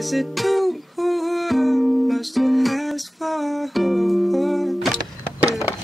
is it too much to ask for?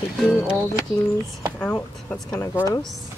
Taking all the things out. That's kind of gross.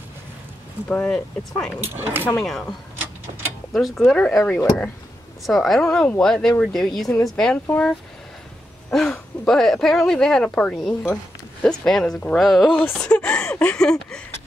But it's fine. It's coming out. There's glitter everywhere. So I don't know what they were do using this van for. but apparently they had a party. This van is gross.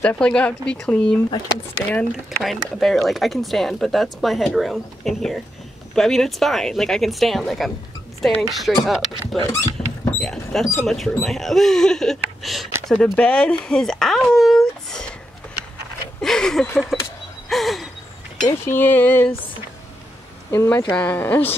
Definitely gonna have to be clean. I can stand kind of bare, like I can stand, but that's my headroom in here. But I mean, it's fine. Like I can stand, like I'm standing straight up, but yeah, that's how much room I have. so the bed is out. There she is in my trash.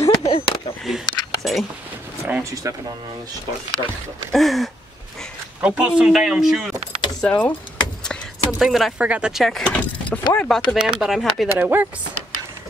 Sorry. I don't want you stepping on all this dark, dark stuff. Go put some damn shoes. So, something that I forgot to check before I bought the van, but I'm happy that it works,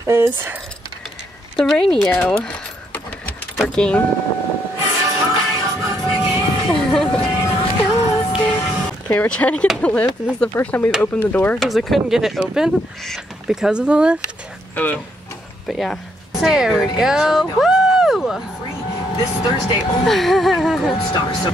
is the radio working. okay, we're trying to get the lift. This is the first time we've opened the door because we couldn't get it open because of the lift. Hello. But yeah. There we go. Woo! this Thursday only. Gold Star. So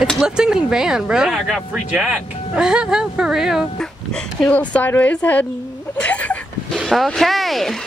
It's lifting the van, bro. Yeah, I got free jack. For real. Your little sideways head. okay.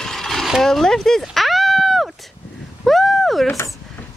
The lift is out! Woo!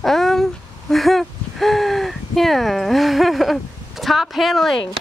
Um, yeah. Top paneling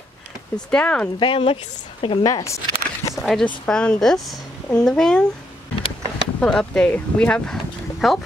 is down. Van looks like a mess. So I just found this in the van. Little update. We have help.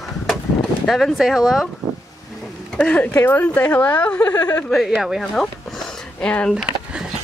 Devin, say hello. Kaylin, say hello. but yeah, we have help. And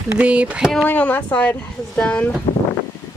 the paneling on that side is done.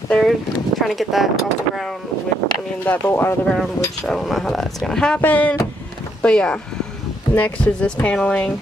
They're trying to get that off the ground that bolt out of the ground, which I don't know how that's gonna happen. But yeah, next is this paneling.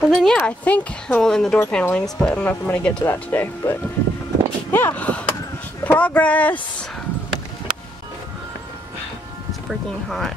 And then yeah, I think, well, in the door panelings, but I don't know if I'm gonna get to that today. But yeah, progress. It's freaking hot.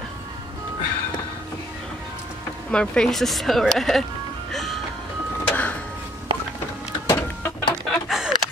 My face is so red.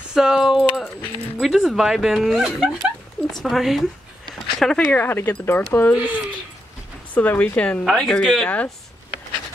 so we just vibing. it's fine. Trying to figure out how to get the door closed so that we can I think go it's get good. gas.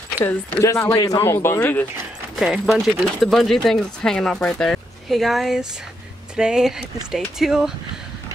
Because it's Just not in like case a I'm normal gonna bungee door. this. Okay, bungee, the, the bungee thing is hanging off right there. Hey guys, today is day two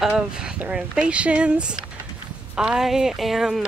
of the renovations. I am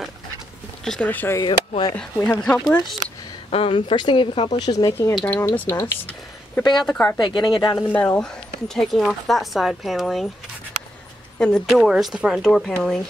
just gonna show you what we have accomplished. Um, first thing we've accomplished is making a ginormous mess. Ripping out the carpet, getting it down in the middle, and taking off that side paneling. And the doors, the front door paneling,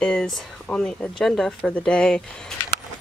is on the agenda for the day.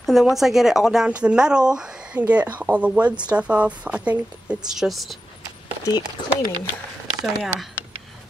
And then once I get it all down to the metal and get all the wood stuff off, I think it's just deep cleaning. So yeah,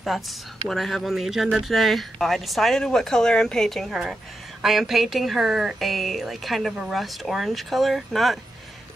that's what I have on the agenda today. I decided what color I'm painting her. I am painting her a like kind of a rust orange color, not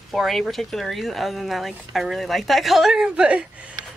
for any particular reason other than that like I really like that color, but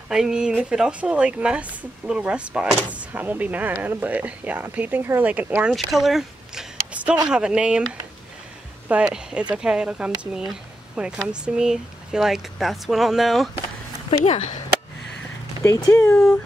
I mean if it also like masks little rust spots, I won't be mad, but yeah, I'm painting her like an orange color. Still don't have a name, but it's okay, it'll come to me when it comes to me. I feel like that's when I'll know. But yeah, day two.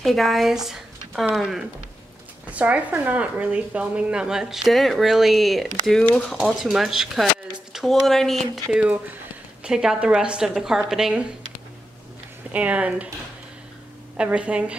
Hey guys, um, sorry for not really filming that much. Didn't really do all too much because the tool that I need to take out the rest of the carpeting and everything,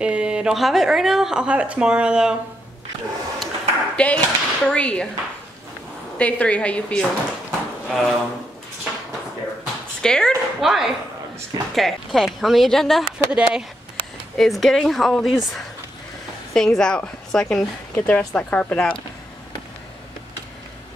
I don't have it right now. I'll have it tomorrow though. Day three. Day three, how you feel? Um, Scared? Why? Okay. Okay, on the agenda for the day is getting all these things out so I can get the rest of that carpet out.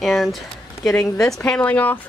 And getting this paneling off.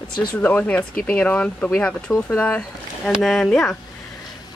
It's just the only thing that's keeping it on, but we have a tool for that. And then, yeah,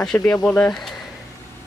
I should be able to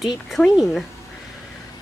deep clean.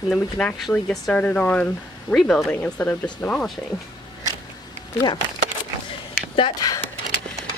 And then we can actually get started on rebuilding instead of just demolishing. Yeah. That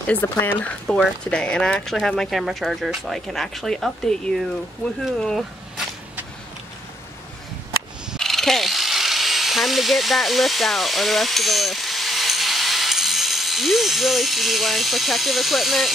is the plan for today. And I actually have my camera charger so I can actually update you. Woohoo! Okay, time to get that lift out, or the rest of the lift. You really should be wearing protective equipment,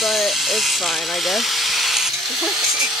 but it's fine, I guess.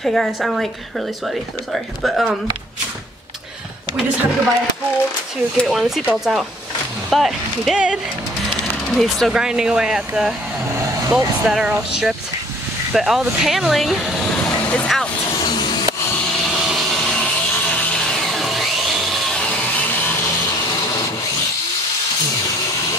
Hey guys, I'm like really sweaty, so sorry. But um, we just had to by a tool to get one of the seatbelts out. But we did. He's still grinding away at the bolts that are all stripped. But all the paneling is out.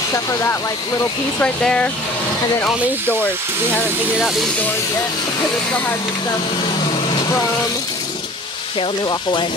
Except for that like little piece right there. And then on these doors. We haven't figured out these doors yet. Because it still has the stuff from Okay, let me walk away.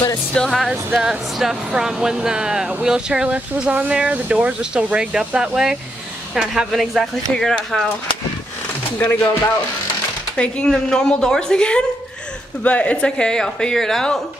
But it still has the stuff from when the wheelchair lift was on there. The doors are still rigged up that way. And I haven't exactly figured out how I'm gonna go about making them normal doors again. But it's okay, I'll figure it out.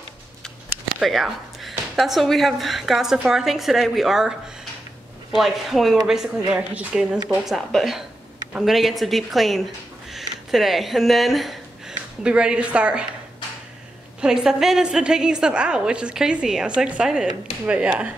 But yeah, that's what we have got so far. I think today we are, like when we were basically there, he's just getting those bolts out. But I'm gonna get to deep clean today. And then we'll be ready to start putting stuff in instead of taking stuff out, which is crazy. I'm so excited. But yeah.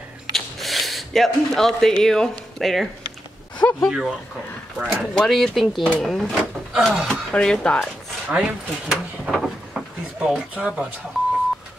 Yep, I'll update you later. You're welcome, Brad. What are you thinking? What are your thoughts? I am thinking these bolts are about bunch of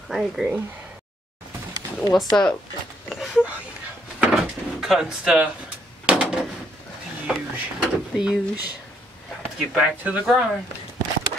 I agree. What's up? Cutting stuff. Huge. The huge. Get back to the grind.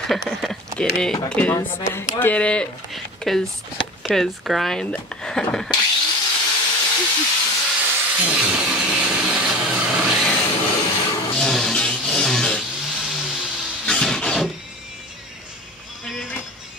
Get it, Back cause get it, cause cause grind.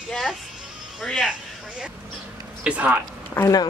yes. Where you at? It's hot. I know.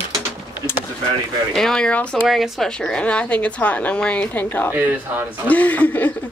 This is a very, very You know, you're also wearing a sweatshirt, and I think it's hot, and I'm wearing a tank top. It is hot as hell.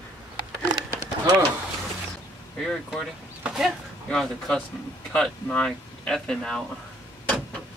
oh. Are you recording? Yeah. You're gonna have to custom cut my effing out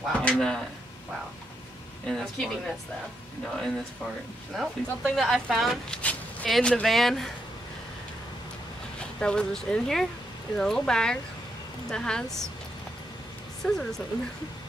Wow. in that Wow. in I'm keeping part. this though. No, in this part. Nope. Something that I found in the van that was just in here is a little bag that has scissors in it.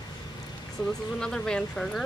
So this is another van treasure.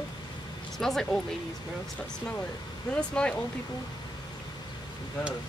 It smells like old ladies, bro. Sm- smell it. Doesn't it smell like old people? It does.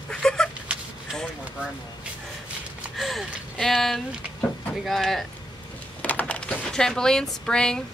Only my grandma. And we got trampoline spring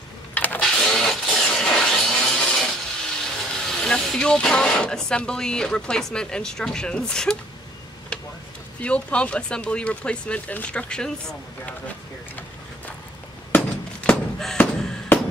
and a fuel pump assembly replacement instructions. What? fuel pump assembly replacement instructions. Oh my god, that scares me.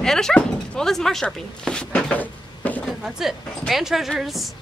And a Sharpie. Well, this is my Sharpie. That's it. And treasures.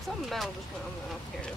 Something metal just went on the, oh, here it is.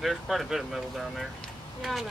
There's quite a bit of metal down there. Yeah, I know.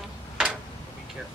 Be careful.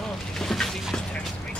Oh, he just texted me.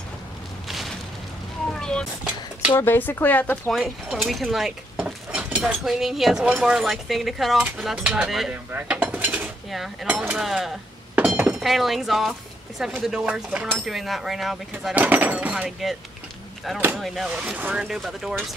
So we're basically at the point where we can like start cleaning. He has one more like thing to cut off, but that's about it. Yeah, and all the paneling's off except for the doors, but we're not doing that right now because I don't know how to get. I don't really know what we're gonna do about the doors.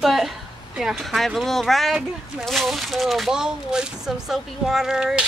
But yeah, I have a little rag, my little my little bowl with some soapy water,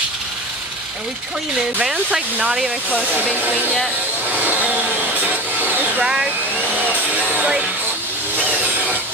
and we clean it. Van's like not even close to being clean yet. And this rag, like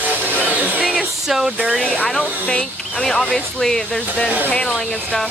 this thing is so dirty. I don't think, I mean, obviously there's been paneling and stuff,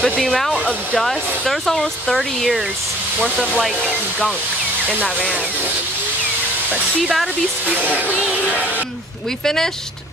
but the amount of dust, there's almost 30 years worth of like gunk in that van. But she about to be squeaky clean. We finished,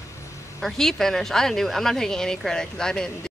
or he finished. I didn't do. I'm not taking any credit because I didn't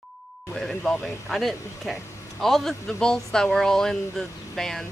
do involving, I didn't, okay. All the, the bolts that were all in the van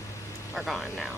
are gone now.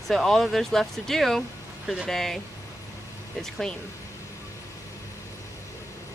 So all that there's left to do for the day is clean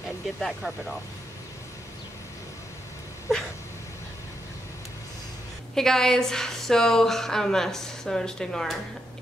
and get that carpet off. hey guys, so I'm a mess, so just ignore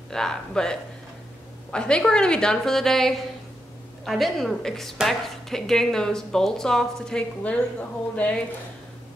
that. But I think we're gonna be done for the day. I didn't expect getting those bolts off to take literally the whole day,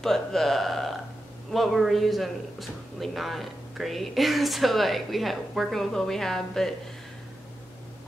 but the what we were using was like not great. so like we had working with what we had, but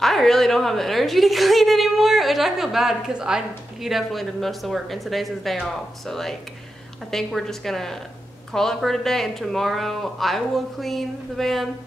I really don't have the energy to clean anymore, which I feel bad because I he definitely did most of the work and today's his day off. So like I think we're just gonna call it for today and tomorrow I will clean the van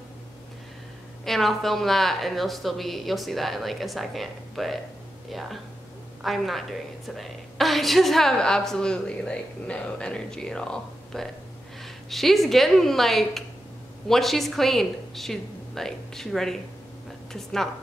and I'll film that and it'll still be you'll see that in like a second but yeah I'm not doing it today I just have absolutely like no energy at all but she's getting like once she's cleaned she's like she's ready just not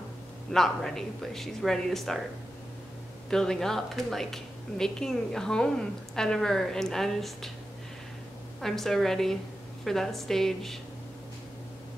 not ready but she's ready to start building up and like making a home out of her and I just I'm so ready for that stage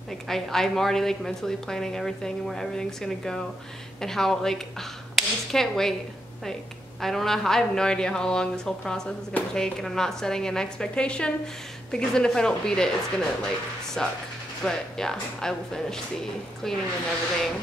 like I, I'm already like mentally planning everything and where everything's gonna go and how like I just can't wait. Like I don't know, I have no idea how long this whole process is gonna take and I'm not setting an expectation because then if I don't beat it, it's gonna like suck. But yeah, I will finish the cleaning and everything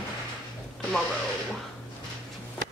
tomorrow.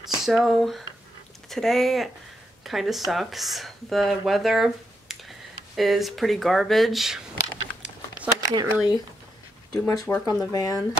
So today kind of sucks. The weather is pretty garbage, so I can't really do much work on the van.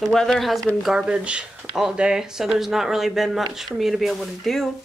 The weather has been garbage all day, so there's not really been much for me to be able to do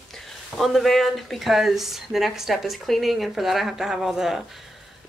on the van because the next step is cleaning and for that I have to have all the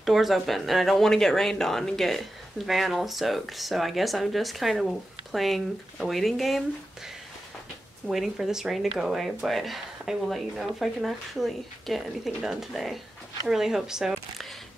doors open and I don't want to get rained on and get the van all soaked. So I guess I'm just kind of playing a waiting game, waiting for this rain to go away, but I will let you know if I can actually get anything done today. I really hope so.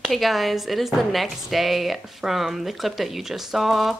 Hey guys, it is the next day from the clip that you just saw.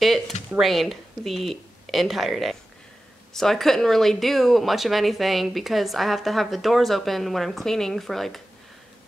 It rained the entire day. So I couldn't really do much of anything because I have to have the doors open when I'm cleaning for like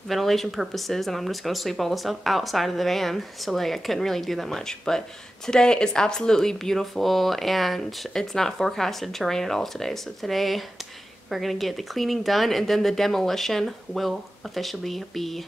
ventilation purposes and I'm just going to sweep all the stuff outside of the van. So like I couldn't really do that much. But today is absolutely beautiful and it's not forecasted to rain at all today. So today we're to get the cleaning done and then the demolition will officially be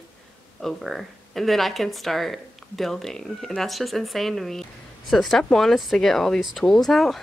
over and then I can start building and that's just insane to me. So step one is to get all these tools out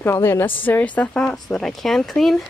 and all the unnecessary stuff out so that I can clean.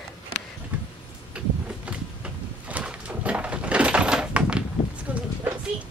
Let's go to the front seat.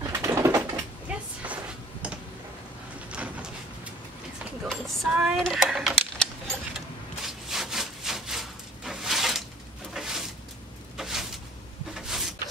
Yes. This can go inside.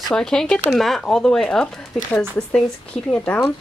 So I can't get the mat all the way up because this thing's keeping it down.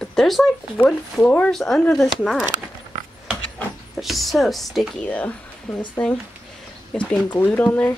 But there's like wood floors under this mat. They're so sticky though on this thing. I guess being glued on there.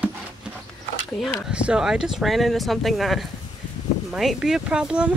But yeah, so I just ran into something that might be a problem.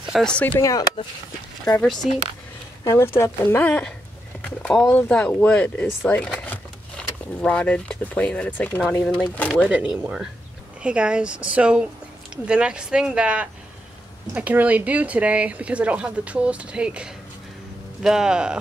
So I was sleeping out the driver's seat I lifted up the mat and all of that wood is like rotted to the point that it's like not even like wood anymore. Hey guys, so the next thing that I can really do today, because I don't have the tools to take the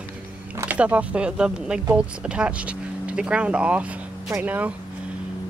stuff off the, the like bolts attached to the ground off right now.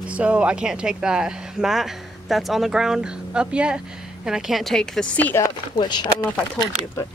So I can't take that mat that's on the ground up yet, and I can't take the seat up, which I don't know if I told you, but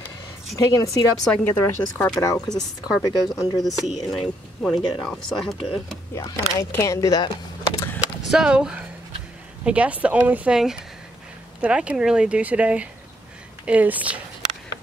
I'm taking the seat up so I can get the rest of this carpet out because this carpet goes under the seat and I want to get it off. So I have to, yeah, and I can't do that. So I guess the only thing that I can really do today is,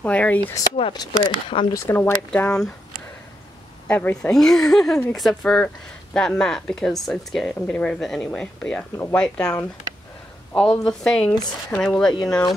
well I already swept, but I'm just going to wipe down everything except for that mat because it's getting, I'm getting rid of it anyway. But yeah, I'm going to wipe down all of the things and I will let you know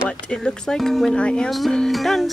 what it looks like when I am done.